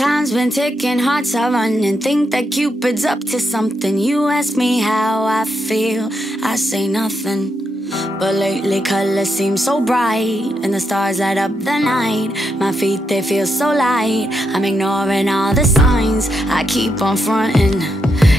Time's been ticking, hearts are running. Think that Cupid's up to something. You ask me how I feel, I say nothing. But lately colors seem so bright And the stars light up the night. My feet, they feel so light. I'm ignoring all the signs. I keep on fronting.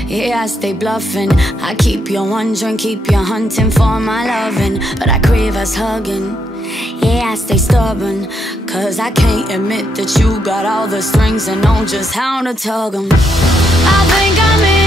Yeah, I stay bluffing. I keep you wondering, keep you hunting for my loving. But I crave us hugging Yeah, I stay stubborn Cause I can't admit that you got all the strings And know just how to tug them I think I'm in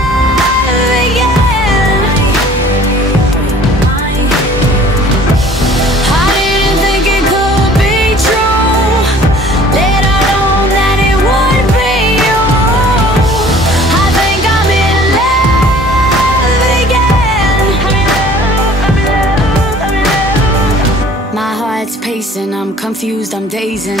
pacing, I'm confused, I'm dazing.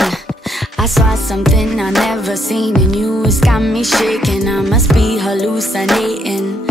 I saw something I never seen in you. It's got me shaking, I must be hallucinating.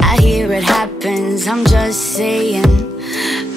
I hear it happens, I'm just saying.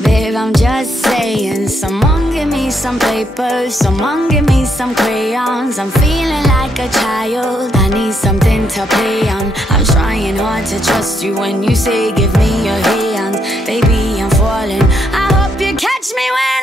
Babe, I'm just saying. Someone give me some paper Someone give me some crayons. I'm feeling like a child I need something to play on. I'm trying hard to trust you When you say give me your hand. Baby, I'm falling. I hope you catch me when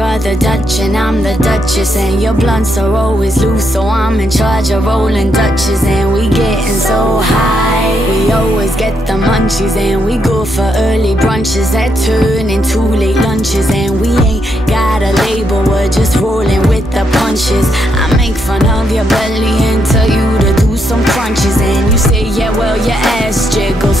I land the Dutch and I'm the Duchess And your blunts are always loose So I'm in charge of rolling Dutches And we getting so high. We always get the munchies And we go for early brunches. That turn into late lunches And we ain't got a label We're just rolling with the punches. I make fun of your belly And tell you to do some crunches And you say yeah well your ass jiggles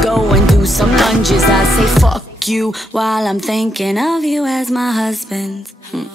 Go and do some lunges. I say fuck you while I'm thinking of you as my husband. Hmm.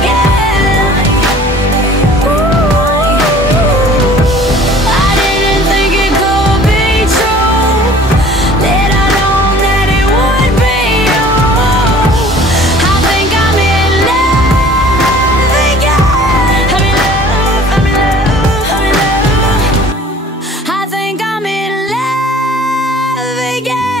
again.